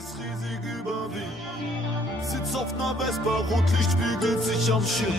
ist riesig über Wien. Sitz auf ner Vespa, Rotlicht spiegelt sich am Schirm.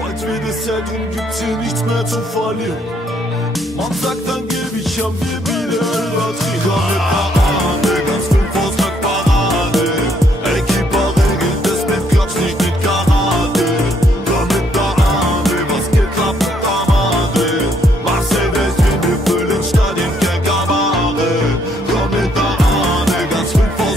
Bald wird es Zentrum, gibt's hier nichts mehr zu verlieren. Man sagt ein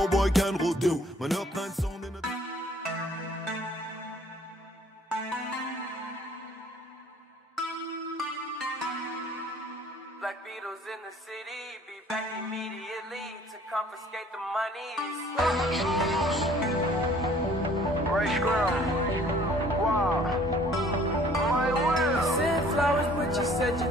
Wien, kein Cowboy, kein Rodeo. Man hört keinen Sound in der Black Beatles in the city, be back immediately to confiscate the monies. Ray Scrum.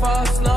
Cash, watch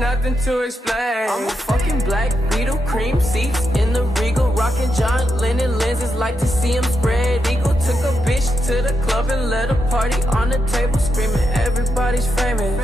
nothing to explain. I'm a fucking black Beatle, cream seats in the regal, rocking John Lennon lenses. Like to see him spread eagle. Took a bitch to the club and let a party on the table, screaming everybody's famous.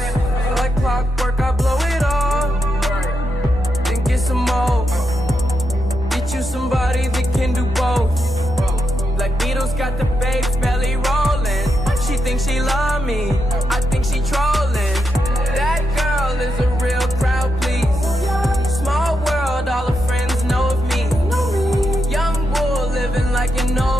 Like clockwork, I blow it all, then get some more. Get you somebody that can do both. Black Beatles got the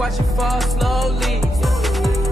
watch it fall slowly.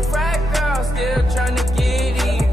Frat girl still trying to get in.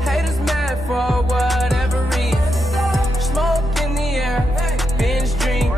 Haters mad for whatever reason. Smoke in the air, binge drinking.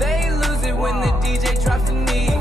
They lose it when the DJ drops the knee.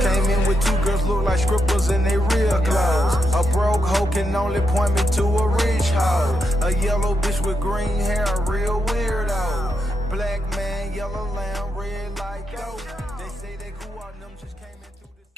Came in with two girls look like scribbles in they real clothes. A broke hoe can only point me to a rich hoe. A yellow bitch with green hair, a real weirdo. Black man, yellow lamb, just came into this.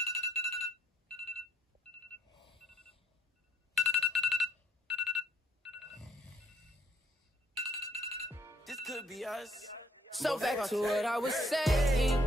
This could be us. So back to what I was saying.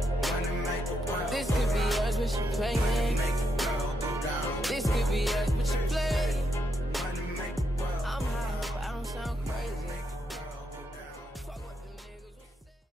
This could be us, but she playing. This could be us, but she playing.